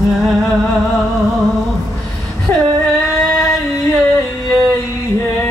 myself. Hey, hey, hey, hey.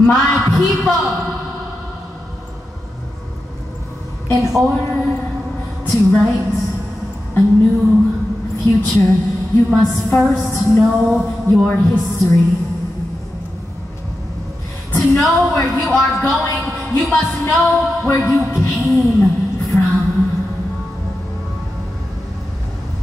My people, in order to write a new future, you must first know your history. To know where you are going, you must know where you came from.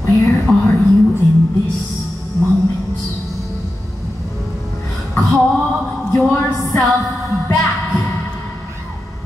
Where are you in this moment? Call yourself back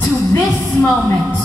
to this moment.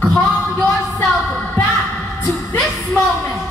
Call yourself back to this moment.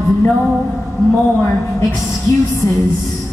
Have no more excuses.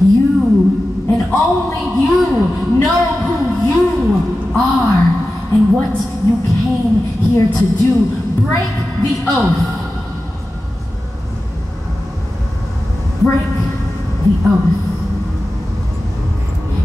You and only you know who you are and what you came here to do. Break the oath. break the oath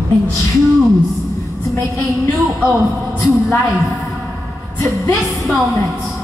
and choose to make a new oath to life, to this moment,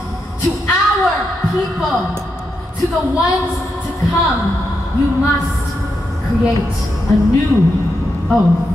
people, to the ones to come. You must create a new oath.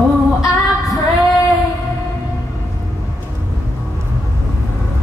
Oh, I pray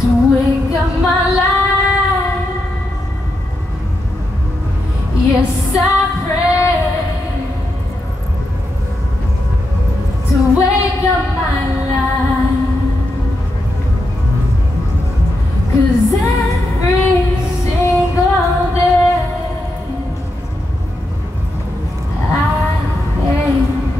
to wake up my life.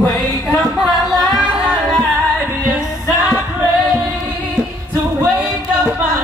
wake up my life. Yes, I pray to wake up my